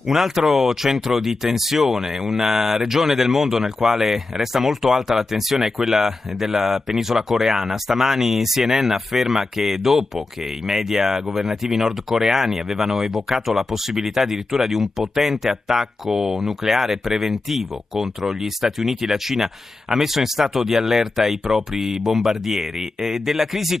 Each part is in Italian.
Un altro centro di tensione, una regione del mondo nel quale resta molto alta la tensione è quella della penisola coreana. Stamani CNN afferma che dopo che i media governativi nordcoreani avevano evocato la possibilità addirittura di un potente attacco nucleare preventivo contro gli Stati Uniti, la Cina ha messo in stato di allerta i propri bombardieri. E della crisi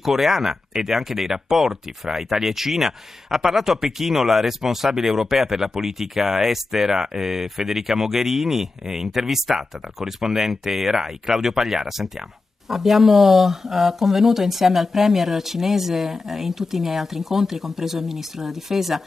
coreana ed anche dei rapporti fra Italia e Cina ha parlato a Pechino la responsabile europea per la politica politica estera eh, Federica Mogherini, eh, intervistata dal corrispondente RAI Claudio Pagliara. Sentiamo. Abbiamo eh, convenuto insieme al Premier cinese eh, in tutti i miei altri incontri, compreso il Ministro della Difesa,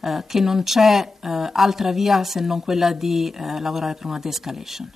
eh, che non c'è eh, altra via se non quella di lavorare per una de-escalation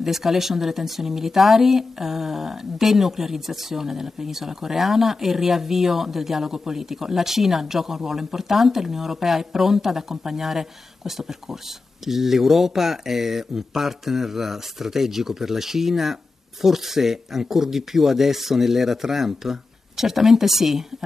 de-escalation delle tensioni militari, eh, denuclearizzazione della penisola coreana e riavvio del dialogo politico. La Cina gioca un ruolo importante, l'Unione Europea è pronta ad accompagnare questo percorso. L'Europa è un partner strategico per la Cina, forse ancora di più adesso nell'era Trump? Certamente sì, uh,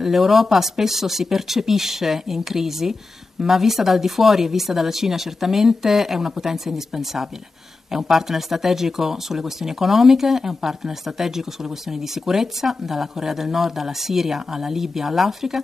l'Europa spesso si percepisce in crisi, ma vista dal di fuori e vista dalla Cina certamente è una potenza indispensabile. È un partner strategico sulle questioni economiche, è un partner strategico sulle questioni di sicurezza, dalla Corea del Nord alla Siria, alla Libia, all'Africa,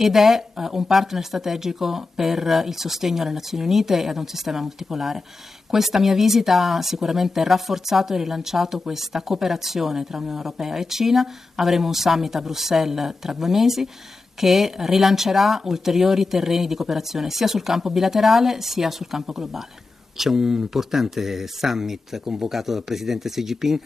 ed è uh, un partner strategico per il sostegno alle Nazioni Unite e ad un sistema multipolare. Questa mia visita ha sicuramente rafforzato e rilanciato questa cooperazione tra Unione Europea e Cina. Avremo un summit a Bruxelles tra due mesi che rilancerà ulteriori terreni di cooperazione sia sul campo bilaterale sia sul campo globale. C'è un importante summit convocato dal presidente Xi Jinping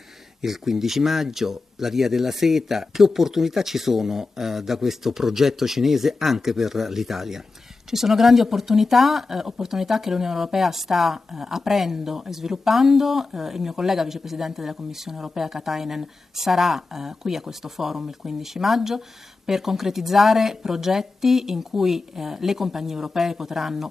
il 15 maggio, la via della seta. Che opportunità ci sono eh, da questo progetto cinese anche per l'Italia? Ci sono grandi opportunità, eh, opportunità che l'Unione Europea sta eh, aprendo e sviluppando. Eh, il mio collega vicepresidente della Commissione Europea Katainen sarà eh, qui a questo forum il 15 maggio per concretizzare progetti in cui eh, le compagnie europee potranno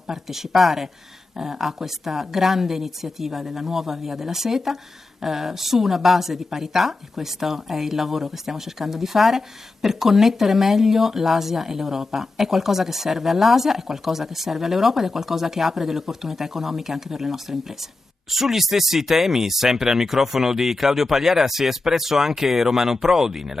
partecipare a questa grande iniziativa della nuova Via della Seta eh, su una base di parità, e questo è il lavoro che stiamo cercando di fare, per connettere meglio l'Asia e l'Europa. È qualcosa che serve all'Asia, è qualcosa che serve all'Europa ed è qualcosa che apre delle opportunità economiche anche per le nostre imprese. Sugli stessi temi, sempre al microfono di Claudio Pagliara, si è espresso anche Romano Prodi, nella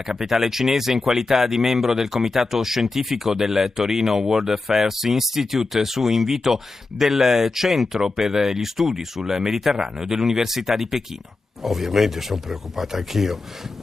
capitale cinese in qualità di membro del comitato scientifico del Torino World Affairs Institute su invito del Centro per gli studi sul Mediterraneo dell'Università di Pechino. Ovviamente sono preoccupato anch'io,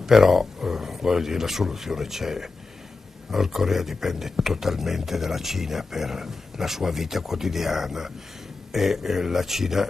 però eh, dire, la soluzione c'è. Nord Corea dipende totalmente dalla Cina per la sua vita quotidiana e eh, la Cina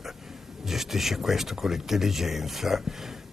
gestisce questo con intelligenza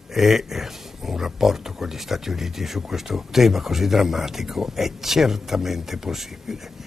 e eh, un rapporto con gli Stati Uniti su questo tema così drammatico è certamente possibile.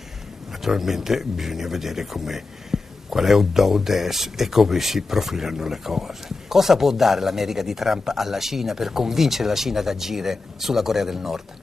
Naturalmente bisogna vedere qual è un do des e come si profilano le cose. Cosa può dare l'America di Trump alla Cina per convincere la Cina ad agire sulla Corea del Nord?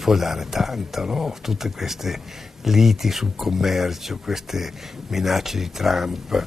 Può dare tanto, no? Tutte queste liti sul commercio, queste minacce di Trump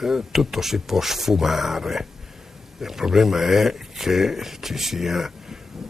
eh, tutto si può sfumare. Il problema è che ci sia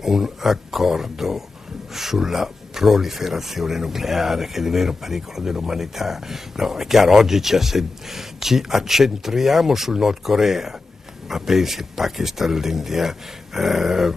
un accordo sulla proliferazione nucleare, che è il vero pericolo dell'umanità. No, è chiaro, oggi ci, ci accentriamo sul Nord Corea, ma pensi il Pakistan, l'India, eh,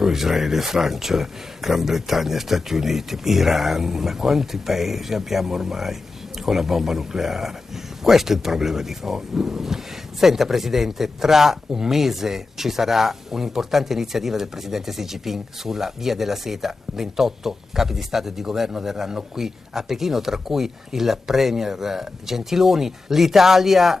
Israele, Francia, Gran Bretagna, Stati Uniti, Iran, ma quanti paesi abbiamo ormai con la bomba nucleare? Questo è il problema di fondo. Senta Presidente, tra un mese ci sarà un'importante iniziativa del Presidente Xi Jinping sulla Via della Seta. 28 capi di Stato e di Governo verranno qui a Pechino, tra cui il Premier Gentiloni. L'Italia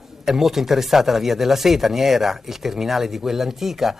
è molto interessata alla Via della Seta, ne era il terminale di quella antica.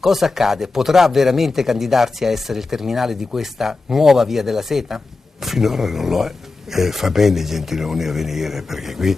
Cosa accade? Potrà veramente candidarsi a essere il terminale di questa nuova Via della Seta? Finora non lo è. Eh, fa bene Gentiloni a venire perché qui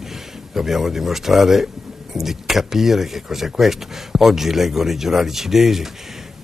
dobbiamo dimostrare di capire che cos'è questo. Oggi leggo nei giornali cinesi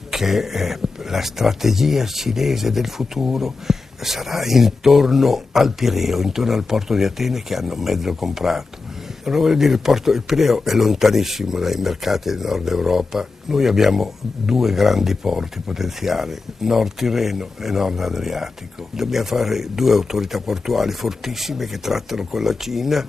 che eh, la strategia cinese del futuro sarà intorno al Pireo, intorno al porto di Atene che hanno mezzo comprato. Allora voglio dire, il porto il Pireo è lontanissimo dai mercati del nord Europa. Noi abbiamo due grandi porti potenziali, nord Tirreno e nord Adriatico. Dobbiamo fare due autorità portuali fortissime che trattano con la Cina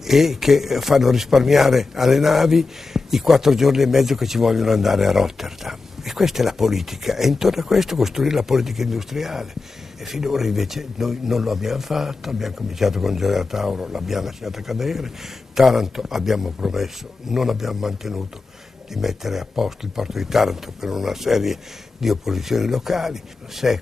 e che fanno risparmiare alle navi i quattro giorni e mezzo che ci vogliono andare a Rotterdam. E questa è la politica, e intorno a questo costruire la politica industriale. E finora invece noi non lo abbiamo fatto, abbiamo cominciato con Gioia Tauro, l'abbiamo lasciata cadere, Taranto abbiamo promesso, non abbiamo mantenuto di mettere a posto il porto di Taranto per una serie di opposizioni locali. Se è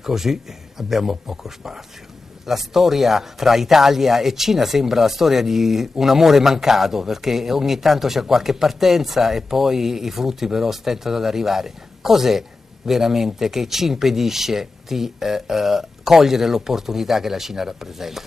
così abbiamo poco spazio la storia tra Italia e Cina sembra la storia di un amore mancato, perché ogni tanto c'è qualche partenza e poi i frutti però stentano ad arrivare. Cos'è veramente che ci impedisce di eh, eh, cogliere l'opportunità che la Cina rappresenta?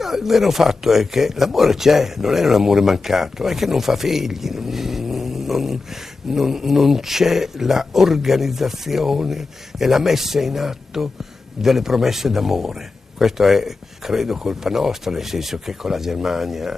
No, il vero fatto è che l'amore c'è, non è un amore mancato, è che non fa figli, non, non, non, non c'è l'organizzazione e la messa in atto delle promesse d'amore. Questo è, credo, colpa nostra, nel senso che con la Germania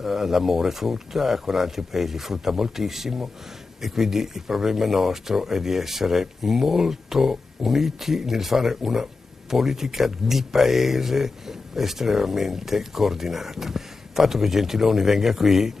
eh, l'amore frutta, con altri paesi frutta moltissimo e quindi il problema nostro è di essere molto uniti nel fare una politica di paese estremamente coordinata. Il fatto che Gentiloni venga qui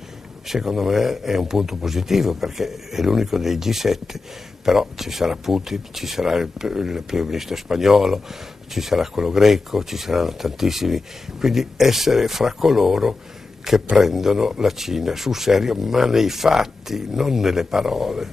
secondo me è un punto positivo perché è l'unico dei G7, però ci sarà Putin, ci sarà il, il primo ministro spagnolo, ci sarà quello greco, ci saranno tantissimi, quindi essere fra coloro che prendono la Cina sul serio, ma nei fatti, non nelle parole.